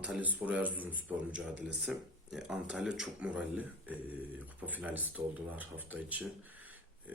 Antalya Spor Erzurum Spor mücadelesi. E, Antalya çok moralli. E, kupa finalisti oldular hafta içi. E,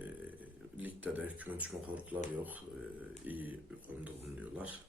ligde de küme düşme korkuları yok. E, iyi bir konumda bulunuyorlar.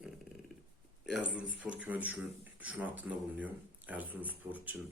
E, Erzurum Spor küme düşme, düşme hattında bulunuyor. Erzurum Spor için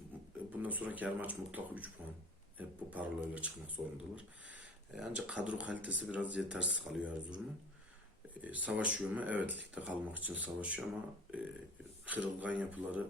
bundan sonraki her maç mutlaka 3 puan. Hep bu parolayla çıkmak zorundalar. E, ancak kadro kalitesi biraz yetersiz kalıyor Erzurum'un. E, savaşıyor mu? Evet ligde kalmak için savaşıyor ama e, kırılgan yapıları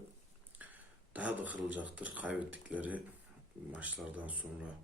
daha da kırılacaktır. Kaybettikleri maçlardan sonra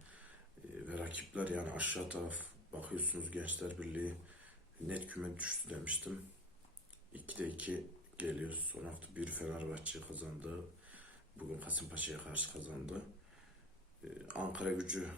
e, ve rakipler yani aşağı taraf bakıyorsunuz Gençler Birliği net küme düştü demiştim. 2'de 2 geliyor. Son hafta bir Fenerbahçe kazandı. Bugün Kasımpaşa'ya karşı kazandı. E, Ankara gücü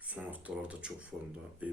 son haftalarda çok formda. E,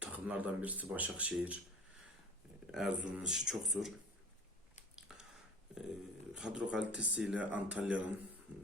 takımlardan birisi Başakşehir. Erzurum'un işi çok zor. Kadro kalitesiyle Antalya'nın e,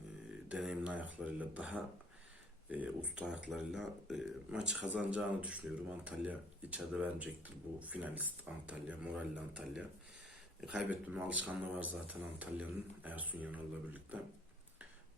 deneyimli ayaklarıyla daha e, usta ayaklarıyla e, maçı kazanacağını düşünüyorum. Antalya içeride verecektir bu finalist Antalya, moralli Antalya. E, kaybetmeme alışkanlığı var zaten Antalya'nın Ersun Yanal'la birlikte.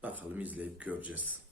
Bakalım izleyip göreceğiz.